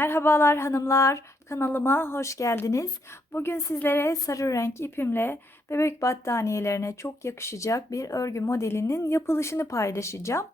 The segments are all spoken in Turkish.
Merhabalar hanımlar, kanalıma hoş geldiniz. Bugün sizlere sarı renk ipimle bebek battaniyelerine çok yakışacak bir örgü modelinin yapılışını paylaşacağım.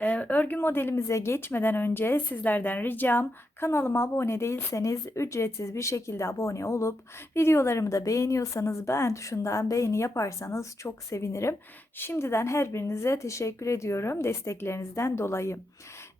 Ee, örgü modelimize geçmeden önce sizlerden ricam kanalıma abone değilseniz ücretsiz bir şekilde abone olup videolarımı da beğeniyorsanız beğen tuşundan beğeni yaparsanız çok sevinirim. Şimdiden her birinize teşekkür ediyorum desteklerinizden dolayı.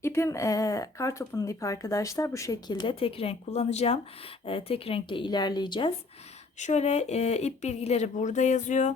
İpim e, kar topunun ipi arkadaşlar bu şekilde tek renk kullanacağım. E, tek renkle ilerleyeceğiz. Şöyle e, ip bilgileri burada yazıyor.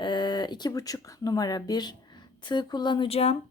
E, iki buçuk numara bir tığ kullanacağım.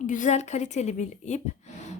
Güzel kaliteli bir ip.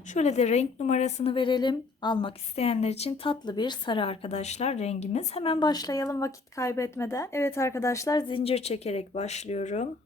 Şöyle de renk numarasını verelim. Almak isteyenler için tatlı bir sarı arkadaşlar rengimiz. Hemen başlayalım vakit kaybetmeden. Evet arkadaşlar zincir çekerek başlıyorum.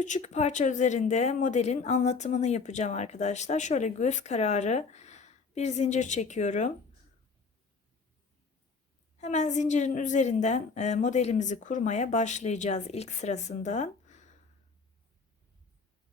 Küçük parça üzerinde modelin anlatımını yapacağım arkadaşlar. Şöyle göz kararı bir zincir çekiyorum. Hemen zincirin üzerinden e, modelimizi kurmaya başlayacağız ilk sırasında.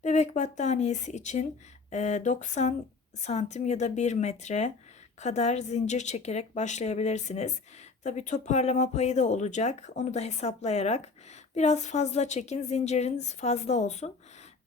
Bebek battaniyesi için 90 e, santim ya da 1 metre kadar zincir çekerek başlayabilirsiniz. Tabi toparlama payı da olacak. Onu da hesaplayarak biraz fazla çekin. Zinciriniz fazla olsun.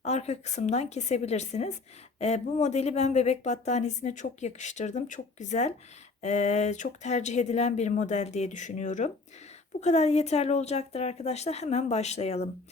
Arka kısımdan kesebilirsiniz. E, bu modeli ben bebek battaniyesine çok yakıştırdım. Çok güzel. E, çok tercih edilen bir model diye düşünüyorum. Bu kadar yeterli olacaktır arkadaşlar. Hemen başlayalım.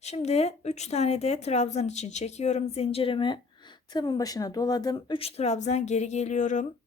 Şimdi 3 tane de trabzan için çekiyorum zincirimi. Tığımın başına doladım. 3 trabzan geri geliyorum.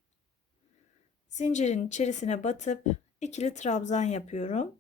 Zincirin içerisine batıp ikili trabzan yapıyorum.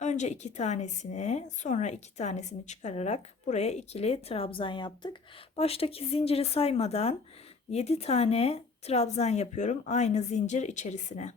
Önce iki tanesini sonra iki tanesini çıkararak buraya ikili trabzan yaptık. Baştaki zinciri saymadan 7 tane trabzan yapıyorum aynı zincir içerisine.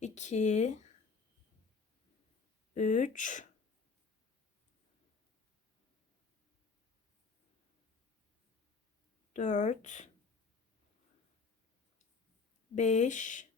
2 3 4 5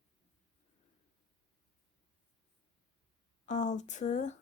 6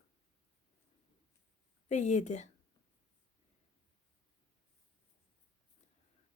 ve 7.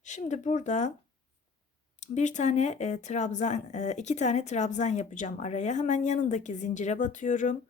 Şimdi burada bir tane e, trabzan, e, iki tane trabzan yapacağım araya. Hemen yanındaki zincire batıyorum.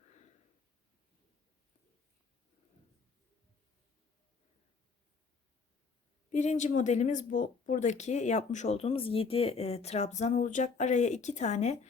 Birinci modelimiz bu. Buradaki yapmış olduğumuz 7 e, trabzan olacak. Araya iki tane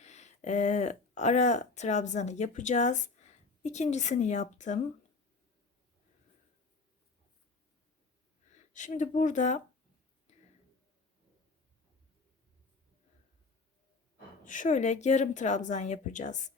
e, ara trabzanı yapacağız. İkincisini yaptım. Şimdi burada şöyle yarım trabzan yapacağız.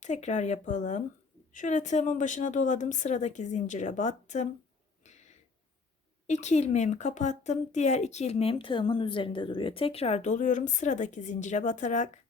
Tekrar yapalım. Şöyle tığımın başına doladım. Sıradaki zincire battım. 2 ilmeğimi kapattım. Diğer 2 ilmeğim tığımın üzerinde duruyor. Tekrar doluyorum sıradaki zincire batarak.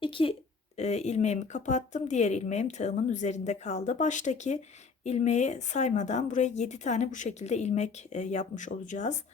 2 e, ilmeğimi kapattım. Diğer ilmeğim tığımın üzerinde kaldı. Baştaki ilmeği saymadan buraya 7 tane bu şekilde ilmek e, yapmış olacağız.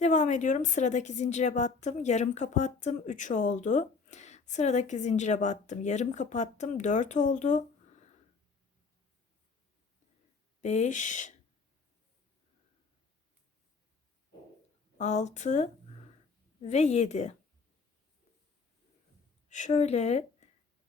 Devam ediyorum. Sıradaki zincire battım. Yarım kapattım. 3 oldu. Sıradaki zincire battım. Yarım kapattım. 4 oldu. 5 6 ve 7 şöyle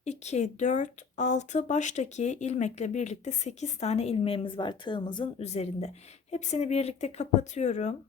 2 4 6 baştaki ilmekle birlikte 8 tane ilmeğimiz var tığımızın üzerinde hepsini birlikte kapatıyorum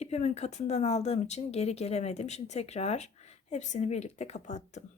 ipimin katından aldığım için geri gelemedim şimdi tekrar Hepsini birlikte kapattım.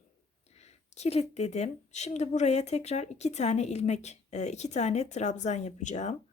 Kilitledim. Şimdi buraya tekrar iki tane ilmek, e, iki tane trabzan yapacağım.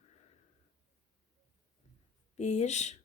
Bir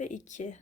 ve iki.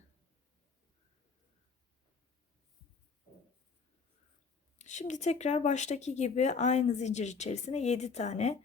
Şimdi tekrar baştaki gibi aynı zincir içerisine 7 tane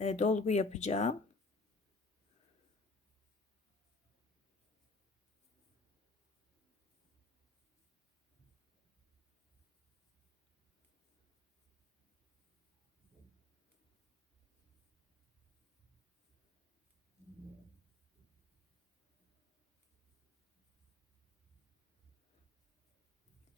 e, dolgu yapacağım.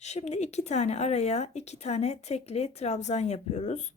Şimdi iki tane araya iki tane tekli trabzan yapıyoruz.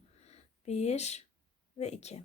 Bir ve iki.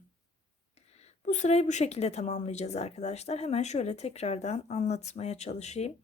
Bu sırayı bu şekilde tamamlayacağız arkadaşlar. Hemen şöyle tekrardan anlatmaya çalışayım.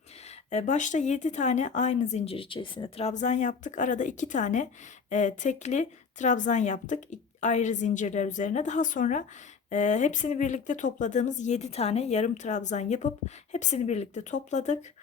Ee, başta 7 tane aynı zincir içerisinde trabzan yaptık. Arada 2 tane e, tekli trabzan yaptık. Ayrı zincirler üzerine. Daha sonra e, hepsini birlikte topladığımız 7 tane yarım trabzan yapıp hepsini birlikte topladık.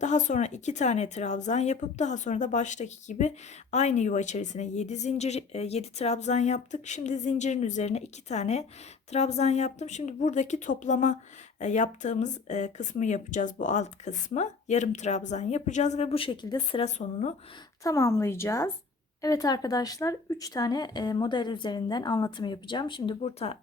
Daha sonra iki tane trabzan yapıp daha sonra da baştaki gibi aynı yuva içerisine 7 zincir 7 trabzan yaptık. Şimdi zincirin üzerine iki tane trabzan yaptım. Şimdi buradaki toplama yaptığımız kısmı yapacağız bu alt kısmı. Yarım trabzan yapacağız ve bu şekilde sıra sonunu tamamlayacağız. Evet arkadaşlar 3 tane model üzerinden anlatım yapacağım. Şimdi burada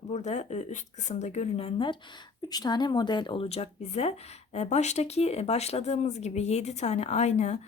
burada üst kısımda görünenler 3 tane model olacak bize. Baştaki başladığımız gibi 7 tane aynı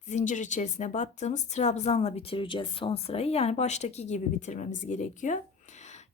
zincir içerisine battığımız trabzanla bitireceğiz son sırayı. Yani baştaki gibi bitirmemiz gerekiyor.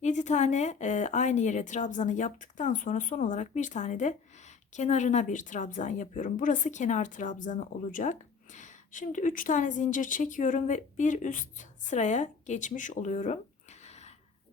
7 tane aynı yere trabzanı yaptıktan sonra son olarak bir tane de kenarına bir trabzan yapıyorum. Burası kenar trabzanı olacak. Şimdi 3 tane zincir çekiyorum ve bir üst sıraya geçmiş oluyorum.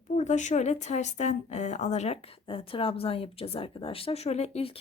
Burada şöyle tersten e, alarak e, trabzan yapacağız arkadaşlar. Şöyle ilk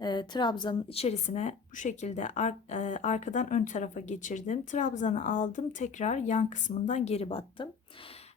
e, trabzanın içerisine bu şekilde ar, e, arkadan ön tarafa geçirdim. Trabzanı aldım. Tekrar yan kısmından geri battım.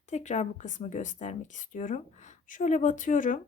Tekrar bu kısmı göstermek istiyorum. Şöyle batıyorum.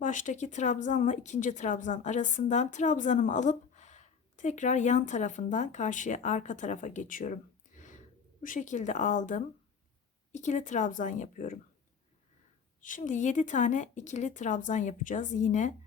Baştaki trabzanla ikinci trabzan arasından trabzanımı alıp tekrar yan tarafından karşıya arka tarafa geçiyorum. Bu şekilde aldım. İkili trabzan yapıyorum. Şimdi 7 tane ikili trabzan yapacağız. Yine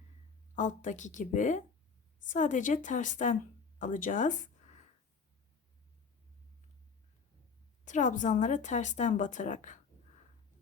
alttaki gibi. Sadece tersten alacağız. Trabzanlara tersten batarak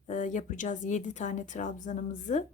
e, yapacağız 7 tane trabzanımızı.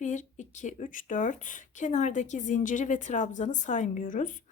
1, 2, 3, 4. Kenardaki zinciri ve trabzanı saymıyoruz.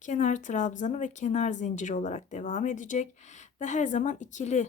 Kenar trabzanı ve kenar zinciri olarak devam edecek. Ve her zaman ikili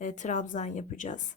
e, trabzan yapacağız.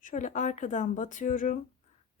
Şöyle arkadan batıyorum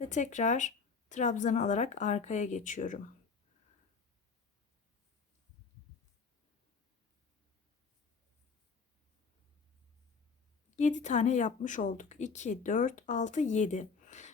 ve tekrar trabzanı alarak arkaya geçiyorum. 7 tane yapmış olduk. 2, 4, 6, 7.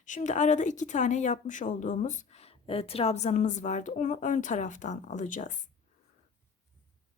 Şimdi arada 2 tane yapmış olduğumuz e, trabzanımız vardı. Onu ön taraftan alacağız.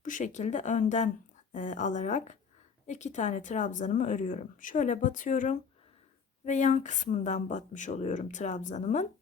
Bu şekilde önden e, alarak 2 tane trabzanımı örüyorum. Şöyle batıyorum ve yan kısmından batmış oluyorum trabzanımın.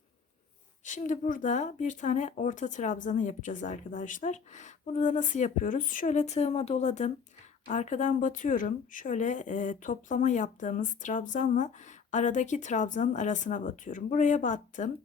Şimdi burada bir tane orta trabzanı yapacağız arkadaşlar. Bunu da nasıl yapıyoruz? Şöyle tığıma doladım. Arkadan batıyorum. Şöyle e, toplama yaptığımız trabzanla aradaki trabzanın arasına batıyorum. Buraya battım.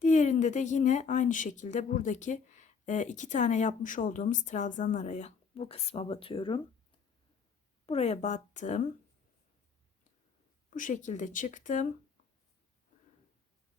Diğerinde de yine aynı şekilde buradaki e, iki tane yapmış olduğumuz trabzan araya bu kısma batıyorum. Buraya battım. Bu şekilde çıktım.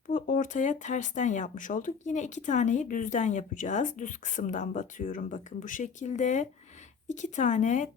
Bu ortaya tersten yapmış olduk. Yine iki taneyi düzden yapacağız. Düz kısımdan batıyorum. Bakın bu şekilde. iki tane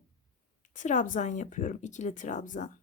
trabzan yapıyorum. ikili trabzan.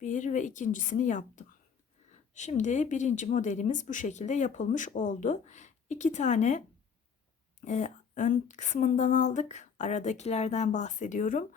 Bir ve ikincisini yaptım. Şimdi birinci modelimiz bu şekilde yapılmış oldu. İki tane e, ön kısmından aldık. Aradakilerden bahsediyorum.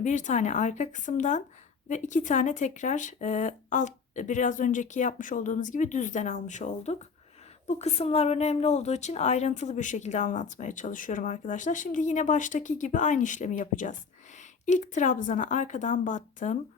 Bir tane arka kısımdan ve iki tane tekrar e, alt biraz önceki yapmış olduğumuz gibi düzden almış olduk. Bu kısımlar önemli olduğu için ayrıntılı bir şekilde anlatmaya çalışıyorum arkadaşlar. Şimdi yine baştaki gibi aynı işlemi yapacağız. İlk trabzana arkadan battım.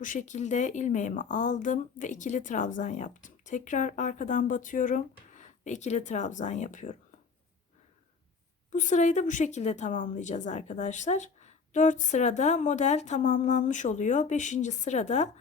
Bu şekilde ilmeğimi aldım ve ikili trabzan yaptım. Tekrar arkadan batıyorum ve ikili trabzan yapıyorum. Bu sırayı da bu şekilde tamamlayacağız arkadaşlar. 4 sırada model tamamlanmış oluyor. 5. sırada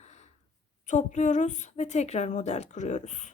topluyoruz ve tekrar model kuruyoruz.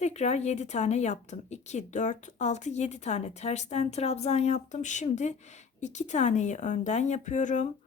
Tekrar 7 tane yaptım. 2, 4, 6, 7 tane tersten trabzan yaptım. Şimdi 2 taneyi önden yapıyorum.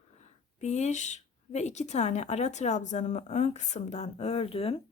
1 ve 2 tane ara trabzanımı ön kısımdan ördüm.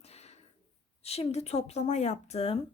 Şimdi toplama yaptım.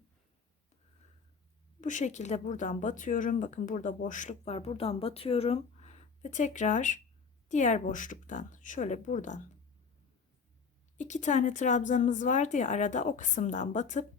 Bu şekilde buradan batıyorum. Bakın burada boşluk var. Buradan batıyorum ve tekrar diğer boşluktan şöyle buradan iki tane trabzanımız vardı ya arada o kısımdan batıp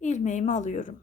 ilmeğimi alıyorum.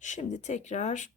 Şimdi tekrar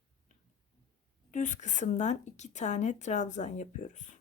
düz kısımdan iki tane trabzan yapıyoruz.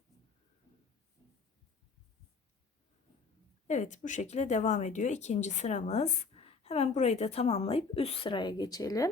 Evet bu şekilde devam ediyor. ikinci sıramız. Hemen burayı da tamamlayıp üst sıraya geçelim.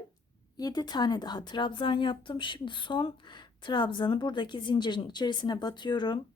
7 tane daha trabzan yaptım. Şimdi son trabzanı buradaki zincirin içerisine batıyorum.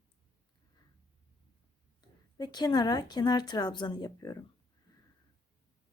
Ve kenara kenar trabzanı yapıyorum.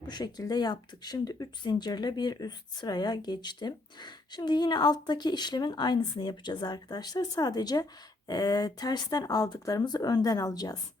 Bu şekilde yaptık. Şimdi 3 zincirle bir üst sıraya geçtim. Şimdi yine alttaki işlemin aynısını yapacağız arkadaşlar. Sadece e, tersten aldıklarımızı önden alacağız.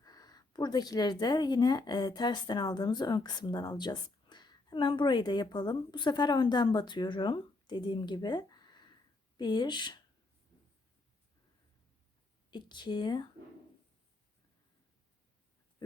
Buradakileri de yine e, tersten aldığımızı ön kısımdan alacağız. Hemen burayı da yapalım. Bu sefer önden batıyorum. Dediğim gibi. 1 2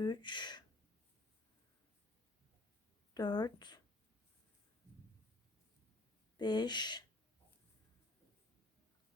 3 4 5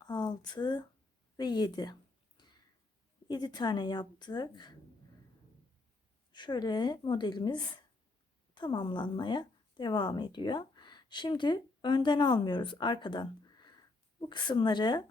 6 ve 7 7 tane yaptık. Şöyle modelimiz tamamlanmaya devam ediyor. Şimdi önden almıyoruz arkadan. Bu kısımları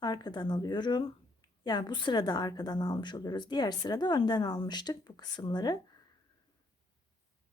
arkadan alıyorum yani bu sırada arkadan almış oluyoruz diğer sırada önden almıştık bu kısımları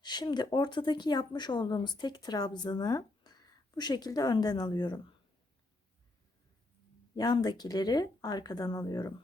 Şimdi ortadaki yapmış olduğumuz tek trabzanı bu şekilde önden alıyorum. Yandakileri arkadan alıyorum.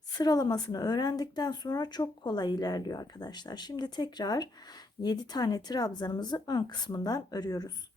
Sıralamasını öğrendikten sonra çok kolay ilerliyor arkadaşlar. Şimdi tekrar 7 tane trabzanımızı ön kısmından örüyoruz.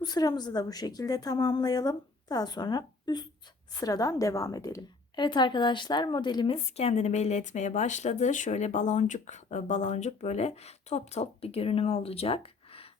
Bu sıramızı da bu şekilde tamamlayalım. Daha sonra üst sıradan devam edelim. Evet arkadaşlar modelimiz kendini belli etmeye başladı. Şöyle baloncuk e, baloncuk böyle top top bir görünüm olacak.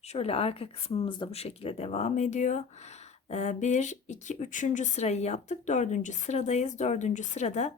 Şöyle arka kısmımız da bu şekilde devam ediyor. 1, 2, 3. sırayı yaptık. 4. sıradayız. 4. sırada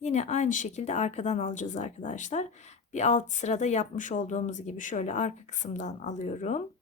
yine aynı şekilde arkadan alacağız arkadaşlar. Bir alt sırada yapmış olduğumuz gibi şöyle arka kısımdan alıyorum.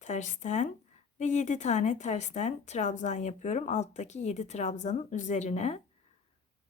Tersten ve 7 tane tersten trabzan yapıyorum. Alttaki 7 trabzanın üzerine.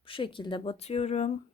Bu şekilde batıyorum.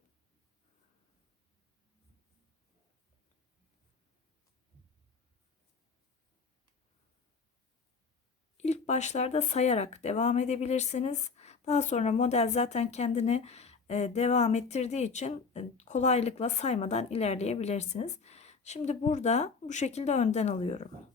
İlk başlarda sayarak devam edebilirsiniz. Daha sonra model zaten kendini e, devam ettirdiği için e, kolaylıkla saymadan ilerleyebilirsiniz. Şimdi burada bu şekilde önden alıyorum.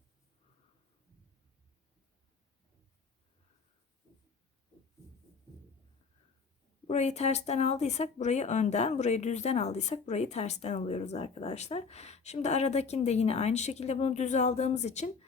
Burayı tersten aldıysak burayı önden, burayı düzden aldıysak burayı tersten alıyoruz arkadaşlar. Şimdi aradakini de yine aynı şekilde bunu düz aldığımız için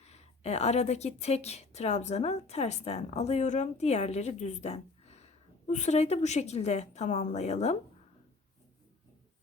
e, aradaki tek trabzanı tersten alıyorum. Diğerleri düzden. Bu sırayı da bu şekilde tamamlayalım.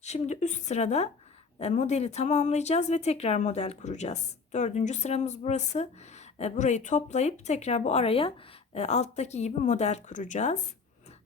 Şimdi üst sırada e, modeli tamamlayacağız ve tekrar model kuracağız. Dördüncü sıramız burası. E, burayı toplayıp tekrar bu araya e, alttaki gibi model kuracağız.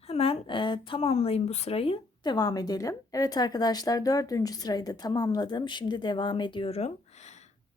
Hemen e, tamamlayın bu sırayı. Devam edelim. Evet arkadaşlar dördüncü sırayı da tamamladım. Şimdi devam ediyorum.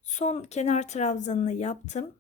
Son kenar trabzanını yaptım.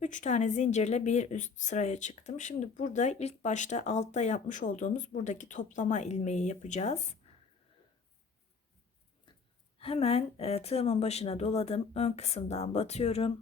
3 tane zincirle bir üst sıraya çıktım. Şimdi burada ilk başta altta yapmış olduğumuz buradaki toplama ilmeği yapacağız. Hemen e, tığımın başına doladım. Ön kısımdan batıyorum.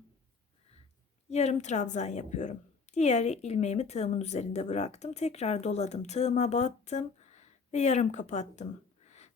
Yarım trabzan yapıyorum. Diğer ilmeğimi tığımın üzerinde bıraktım. Tekrar doladım. Tığıma battım ve yarım kapattım.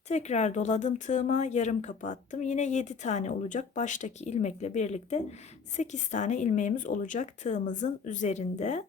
Tekrar doladım tığıma yarım kapattım. Yine 7 tane olacak. Baştaki ilmekle birlikte 8 tane ilmeğimiz olacak tığımızın üzerinde.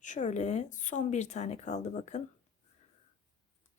Şöyle son bir tane kaldı bakın.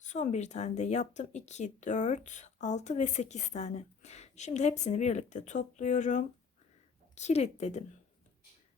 Son bir tane de yaptım. 2, 4, 6 ve 8 tane. Şimdi hepsini birlikte topluyorum. Kilitledim.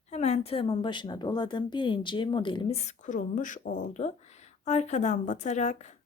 Hemen tığımın başına doladım. Birinci modelimiz kurulmuş oldu. Arkadan batarak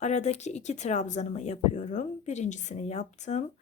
aradaki iki trabzanımı yapıyorum. Birincisini yaptım.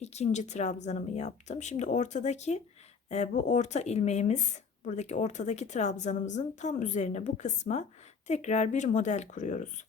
İkinci trabzanımı yaptım. Şimdi ortadaki e, bu orta ilmeğimiz buradaki ortadaki trabzanımızın tam üzerine bu kısma tekrar bir model kuruyoruz.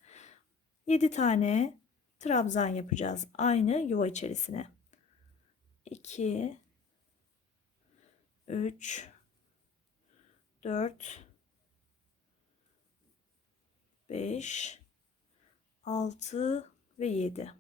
7 tane trabzan yapacağız aynı yuva içerisine. 2 3 4 5 6 ve 7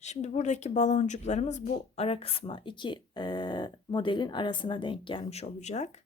Şimdi buradaki baloncuklarımız bu ara kısma iki e, modelin arasına denk gelmiş olacak.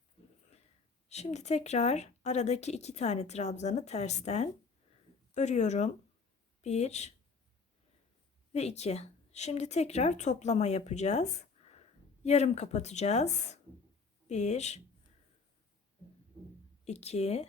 Şimdi tekrar aradaki iki tane trabzanı tersten örüyorum. 1 ve 2. Şimdi tekrar toplama yapacağız. Yarım kapatacağız. 1 2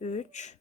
3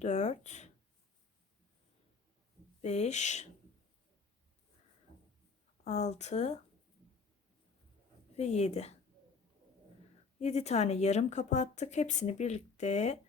4 5 6 ve 7 7 tane yarım kapattık. Hepsini birlikte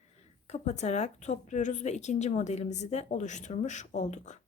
kapatarak topluyoruz ve ikinci modelimizi de oluşturmuş olduk.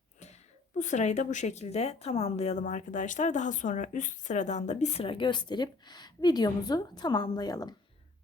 Bu sırayı da bu şekilde tamamlayalım arkadaşlar. Daha sonra üst sıradan da bir sıra gösterip videomuzu tamamlayalım.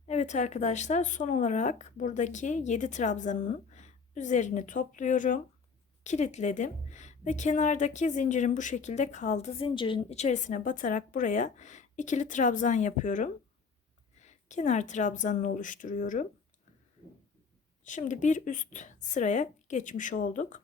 Evet arkadaşlar son olarak buradaki 7 trabzanın üzerini topluyorum. Kilitledim ve kenardaki zincirin bu şekilde kaldı. Zincirin içerisine batarak buraya ikili trabzan yapıyorum. Kenar trabzanını oluşturuyorum. Şimdi bir üst sıraya geçmiş olduk.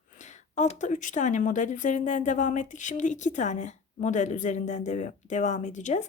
Altta 3 tane model üzerinden devam ettik. Şimdi 2 tane model üzerinden de devam edeceğiz.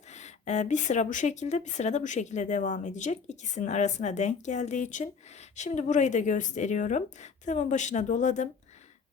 Ee, bir sıra bu şekilde bir sıra da bu şekilde devam edecek. İkisinin arasına denk geldiği için. Şimdi burayı da gösteriyorum. Tığımın başına doladım.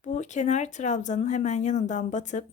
Bu kenar trabzanın hemen yanından batıp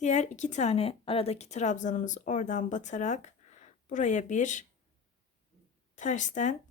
diğer iki tane aradaki trabzanımız oradan batarak buraya bir tersten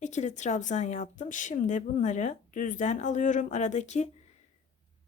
ikili trabzan yaptım. Şimdi bunları düzden alıyorum. Aradaki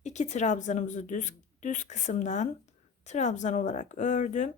iki trabzanımızı düz düz kısımdan trabzan olarak ördüm.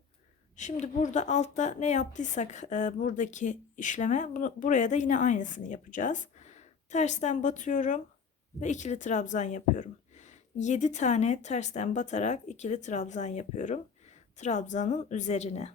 Şimdi burada altta ne yaptıysak e, buradaki işleme bunu, buraya da yine aynısını yapacağız. Tersten batıyorum ve ikili trabzan yapıyorum. 7 tane tersten batarak ikili trabzan yapıyorum. Trabzanın üzerine.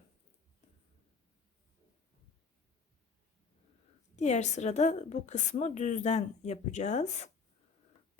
Diğer sırada bu kısmı düzden yapacağız.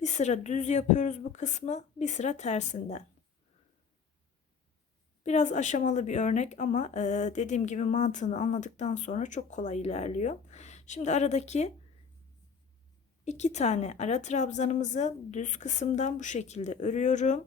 Bir sıra düz yapıyoruz bu kısmı, bir sıra tersinden. Biraz aşamalı bir örnek ama dediğim gibi mantığını anladıktan sonra çok kolay ilerliyor. Şimdi aradaki iki tane ara trabzanımızı düz kısımdan bu şekilde örüyorum.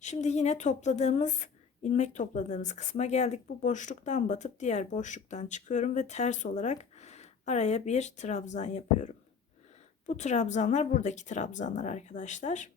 Şimdi yine topladığımız ilmek topladığımız kısma geldik. Bu boşluktan batıp diğer boşluktan çıkıyorum ve ters olarak araya bir trabzan yapıyorum. Bu trabzanlar buradaki trabzanlar arkadaşlar.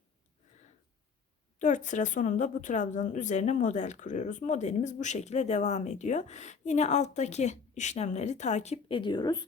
4 sıra sonunda bu trabzanın üzerine model kuruyoruz. Modelimiz bu şekilde devam ediyor. Yine alttaki işlemleri takip ediyoruz.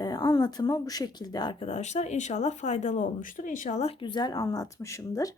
Anlatımı bu şekilde arkadaşlar. İnşallah faydalı olmuştur. İnşallah güzel anlatmışımdır.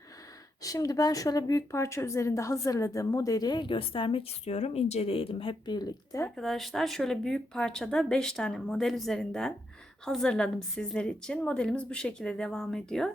Şimdi ben şöyle büyük parça üzerinde hazırladığım modeli göstermek istiyorum. İnceleyelim hep birlikte. Arkadaşlar şöyle büyük parçada 5 tane model üzerinden hazırladım sizler için. Modelimiz bu şekilde devam ediyor.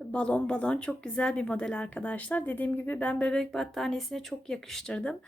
Balon balon çok güzel bir model arkadaşlar. Dediğim gibi ben bebek battaniyesine çok yakıştırdım.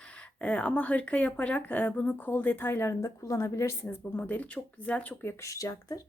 Ama hırka yaparak bunu kol detaylarında kullanabilirsiniz bu modeli. Çok güzel, çok yakışacaktır.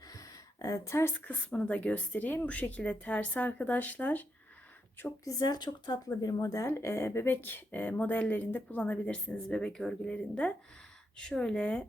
Ters kısmını da göstereyim. Bu şekilde ters arkadaşlar. Çok güzel, çok tatlı bir model. Bebek modellerinde kullanabilirsiniz, bebek örgülerinde. Şöyle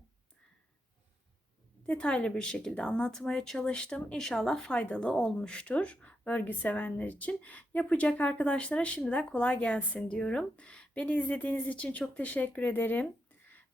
detaylı bir şekilde anlatmaya çalıştım. İnşallah faydalı olmuştur örgü sevenler için. Yapacak arkadaşlara şimdiden kolay gelsin diyorum. Beni izlediğiniz için çok teşekkür ederim.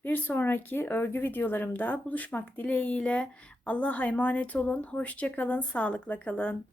Bir sonraki örgü videolarımda buluşmak dileğiyle Allah'a emanet olun. Hoşçakalın, sağlıkla kalın.